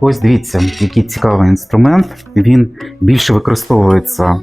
Ось дивіться, який цікавий інструмент. Він більше використовується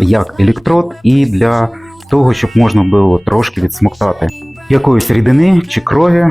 як електрод і для того, щоб можна було трошки відсмоктати якоїсь рідини чи крові,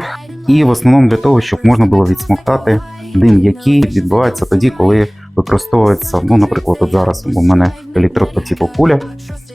і в основному для того, щоб можна було відсмоктати дим, який відбувається тоді, коли використовується, ну, наприклад, от зараз у мене електрод по типу куля.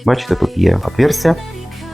Бачите, тут є отверстя,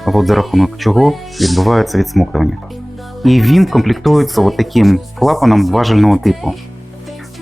от за рахунок чого відбувається відсмоктування. І він комплектується от таким клапаном важельного типу.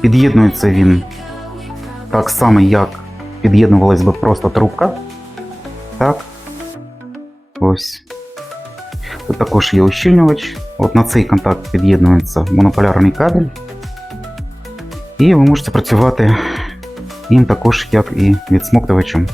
Під'єднується він так само, як під'єднувалась би просто трубка. Так. Ось. Тут також є ущільнювач. От на цей контакт під'єднується монополярний кабель. І ви можете працювати їм також, як і відсмоктувачем.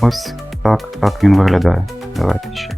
Ось так, так він виглядає. Давайте ще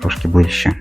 трошки ближче.